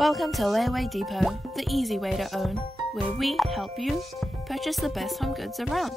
Welcome to Layaway Depot, the easy way to own, where we help you purchase the best home goods around.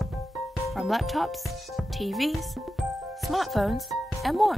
From laptops, TVs, smartphones, and more,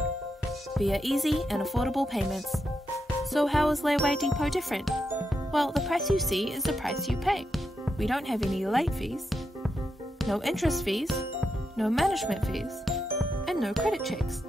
via easy and affordable payments. So, how is Layaway Depot different? Well, the price you see is the price you pay. We don't have any late fees, no interest fees, no management fees, and no credit checks.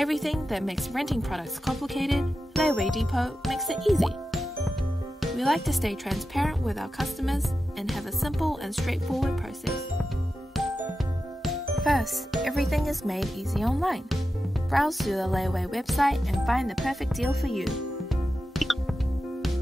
Everything that makes renting products complicated, Layaway Depot makes it easy. We like to stay transparent with our customers and have a simple and straightforward process. First, everything is made easy online. Browse through the Layaway website and find the perfect deal for you.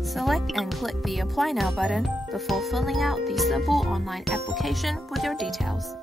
Select and click the Apply Now button before filling out the simple online application with your details.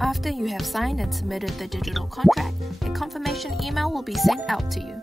After you have signed and submitted the digital contract, a confirmation email will be sent out to you.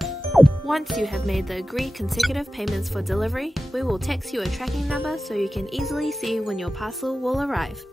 Once you have made the agreed consecutive payments for delivery, we will text you a tracking number so you can easily see when your parcel will arrive.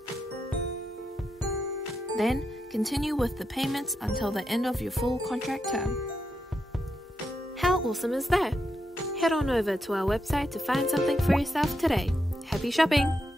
Then, continue with the payments until the end of your full contract term. How awesome is that? Head on over to our website to find something for yourself today. Happy shopping!